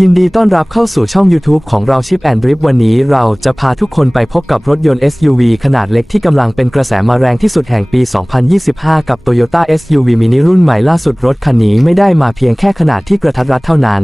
ยินดีต้อนรับเข้าสู่ช่อง YouTube ของเราชิปแอนดริฟวันนี้เราจะพาทุกคนไปพบกับรถยนต์ SUV ขนาดเล็กที่กำลังเป็นกระแสมาแรงที่สุดแห่งปี 2025 กับ Toyota SUV Mini รุ่นใหม่ล่าสุดรถคันนี้ไม่ได้มาเพียงแค่ขนาดที่กระทัดรัดเท่านั้น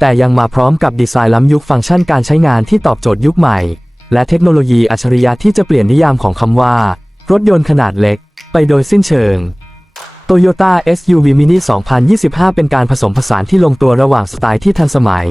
แต่ยังมาพร้อมกับดีไซน์ล้ำยุคฟังก์ชันการใช้งานที่ตอบโจทย์ยุคใหม่ และเทคโนโลยีอัจฉริยะที่จะเปลี่ยนนิยามของคำว่า รถยนต์ขนาดเล็ก ไปโดยสิ้นเชิง Toyota SUV Mini 2025 เป็นการผสมผสานที่ลงตัวระหว่างสไตล์ที่ทันสมัย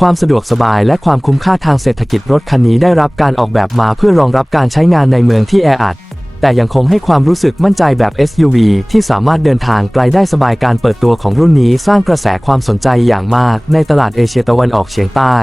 ความสะดวกสบายและความคุ้มค่าทางเศรษฐกิจรถคันนี้ได้รับการออกแบบมาเพื่อรองรับการใช้งานในเมืองที่แออัด แต่ยังคงให้ความรู้สึกมั่นใจแบบ SUV ที่สามารถเดินทางไกลได้สบายการเปิดตัวของรุ่นนี้สร้างกระแสความสนใจอย่างมากในตลาดเอเชียตะวันออกเฉียงใต้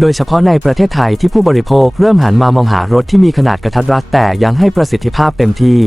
โดยเฉพาะในประเทศไทยที่ผู้บริโภคเริ่มหันมามองหารถที่มีขนาดกระทัดรัดแต่ยังให้ประสิทธิภาพเต็มที่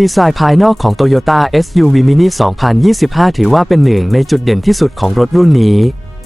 ดีไซน์ภายนอกของ Toyota SUV Mini 2025 ถือว่าเป็นหนึ่งในจุดเด่นที่สุดของรถรุ่นนี้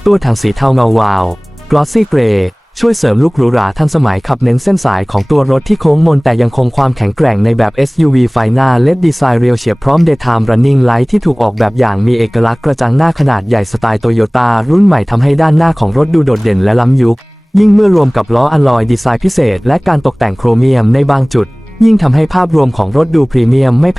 ตัวถังสีเทาเงาวาว Glossy Gray ช่วยเสริมลุคหรูหราทันสมัยขับเน้นเส้นสายของตัวรถที่โค้งมนแต่ยังคงความแข็งแกร่งในแบบ SUV ไฟหน้าเลดดีไซน์เรียวเฉียบพร้อม Daytime Running Light ที่ถูกออกแบบอย่างมีเอกลักษณ์กระจังหน้าขนาดใหญ่สไตล์โตโยต้ารุ่นใหม่ทำให้ด้านหน้าของรถดูโดดเด่นและล้ำยุค ยิ่งเมื่อรวมกับล้ออัลลอยดีไซน์พิเศษ และการตกแต่งโครเมียมในบางจุด ยิ่งทำให้ภาพรวมของรถดูพรีเมียมไม่แ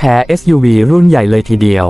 พ้ SUV รุ่นใหญ่เลยทีเดียว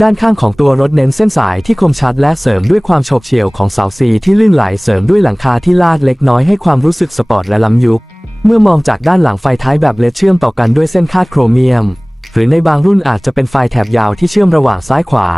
ด้านข้างของตัวรถเน้นเส้นสายที่คมชัดและเสริมด้วยความโฉบเฉี่ยวของเสาซีที่ลื่นไหลเสริมด้วยหลังคาที่ลาดเล็กน้อยให้ความรู้สึกสปอร์ตและล้ำยุค เมื่อมองจากด้านหลังไฟท้ายแบบเลดเชื่อมต่อกันด้วยเส้นคาดโครเมียม หรือในบางรุ่นอาจจะเป็นไฟแถบยาวที่เชื่อมระหว่างซ้ายขวา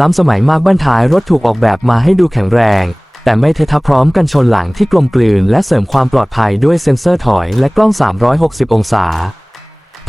ล้ำสมัยมากบ้านท้ายรถถูกออกแบบมาให้ดูแข็งแรง แต่ไม่เททับพร้อมกันชนหลังที่กลมกลืนและเสริมความปลอดภัยด้วยเซ็นเซอร์ถอยและกล้อง 360 องศา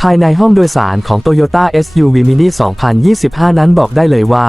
ภายในห้องโดยสารของ Toyota SUV Mini 2025 นั้นบอกได้เลยว่า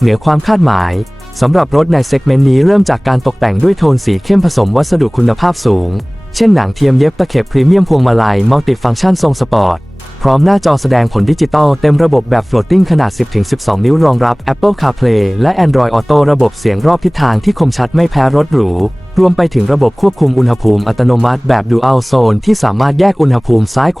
เหนือความคาดหมายสำหรับรถในเซกเมนต์นี้เริ่มจากการตกแต่งด้วยโทนสีเข้มผสมวัสดุคุณภาพสูง เช่นหนังเทียมเย็บตะเข็บพรีเมียมพวงมาลัยมัลติฟังก์ชันทรงสปอร์ต ร้อมหน้าจอแสดงผลดิจิตอลเต็มระบบแบบ floating ขนาด 10-12 นิ้วรองรับ Apple CarPlay และ Android Auto ระบบเสียงรอบทิศทางที่คมชัดไม่แพ้รถหรู รวมไปถึงระบบควบคุมอุณหภูมิอัตโนมัติแบบ Dual Zone ที่สามารถแยกอุณหภูมิซ้ายข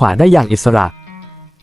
วาได้อย่างอิสระ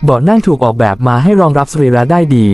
เบาะนั่งถูกออกแบบมาให้รองรับสรีระได้ดี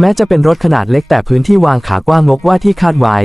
แม้จะเป็นรถขนาดเล็กแต่พื้นที่วางขากว้างงกว่าที่คาดไว้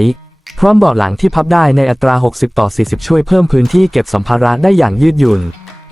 พร้อมเบาะหลังที่พับได้ในอัตรา 60 ต่อ 40 ช่วยเพิ่มพื้นที่เก็บสัมภาระได้อย่างยืดหยุ่น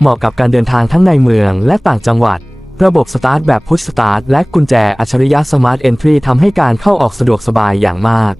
เหมาะกับการเดินทางทั้งในเมืองและต่างจังหวัด ระบบสตาร์ทแบบพุชสตาร์ทและกุญแจอัจฉริยะสมาร์ทเอนทรีทำให้การเข้าออกสะดวกสบายอย่างมาก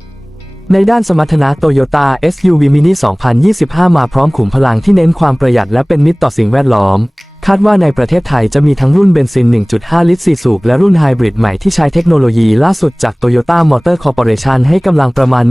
ในด้านสมรรถนะ Toyota SUV Mini 2025 มาพร้อมขุมพลังที่เน้นความประหยัดและเป็นมิตรต่อสิ่งแวดล้อม คาดว่าในประเทศไทยจะมีทั้งรุ่นเบนซิน 1.5 ลิตร 4 สูบ และรุ่นไฮบริดใหม่ที่ใช้เทคโนโลยีล่าสุดจาก Toyota Motor Corporation ให้กำลังประมาณ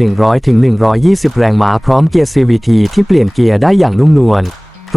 100-120 แรงม้าพร้อมเกียร์ CVT ที่เปลี่ยนเกียร์ได้อย่างนุ่มนวล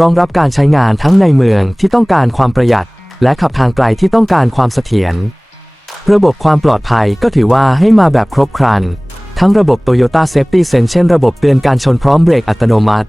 รองรับการใช้งานทั้งในเมืองที่ต้องการความประหยัด และขับทางไกลที่ต้องการความเสถียร ระบบความปลอดภัยก็ถือว่าให้มาแบบครบครัน ทั้งระบบ Toyota Safety Sense เช่นระบบเตือนการชนพร้อมเบรกอัตโนมัติ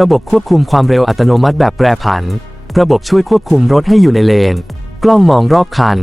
ระบบควบคุมความเร็วอัตโนมัติแบบแปรผัน ระบบช่วยควบคุมรถให้อยู่ในเลน กล้องมองรอบคัน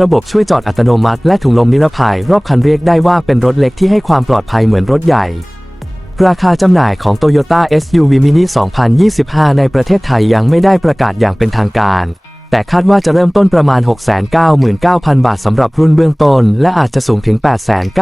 ระบบช่วยจอดอัตโนมัติ และถุงลมนิรภัยรอบคันเรียกได้ว่าเป็นรถเล็กที่ให้ความปลอดภัยเหมือนรถใหญ่ ราคาจำหน่ายของ Toyota SUV Mini 2025 ในประเทศไทยยังไม่ได้ประกาศอย่างเป็นทางการ แต่คาดว่าจะเริ่มต้นประมาณ 699,000 บาทสำหรับรุ่นเบื้องต้น และอาจจะสูงถึง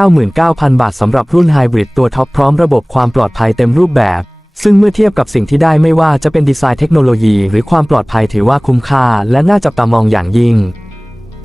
899,000 บาทสำหรับรุ่นไฮบริดตัวท็อปพร้อมระบบความปลอดภัยเต็มรูปแบบ ซึ่งเมื่อเทียบกับสิ่งที่ได้ไม่ว่าจะเป็นดีไซน์เทคโนโลยี หรือความปลอดภัยถือว่าคุ้มค่า และน่าจับตามองอย่างยิ่ง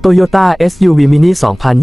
Toyota SUV Mini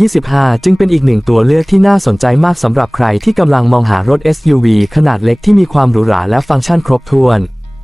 2025 จึงเป็นอีกหนึ่งตัวเลือกที่น่าสนใจมากสำหรับใครที่กำลังมองหารถ SUV ขนาดเล็กที่มีความหรูหราและฟังก์ชันครบถ้วน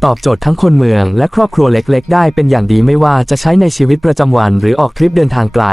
ตอบโจทย์ทั้งคนเมืองและครอบครัวเล็กๆ ได้เป็นอย่างดีไม่ว่าจะใช้ในชีวิตประจำวันหรือออกทริปเดินทางไกล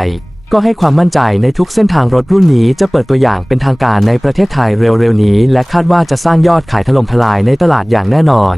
ก็ให้ความมั่นใจในทุกเส้นทางรถรุ่นนี้จะเปิดตัวอย่างเป็นทางการในประเทศไทยเร็วๆนี้ และคาดว่าจะสร้างยอดขายถล่มทลายในตลาดอย่างแน่นอน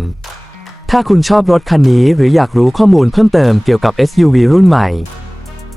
ถ้าคุณชอบรถคันนี้หรืออยากรู้ข้อมูลเพิ่มเติมเกี่ยวกับ SUV รุ่นใหม่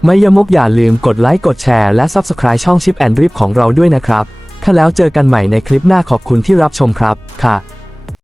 ไม่ยมกอย่าลืมกดไลค์กดแชร์และ Subscribe ช่องชิปแอนดริฟของเราด้วยนะครับ ถ้าแล้วเจอกันใหม่ในคลิปหน้าขอบคุณที่รับชมครับ ค่ะ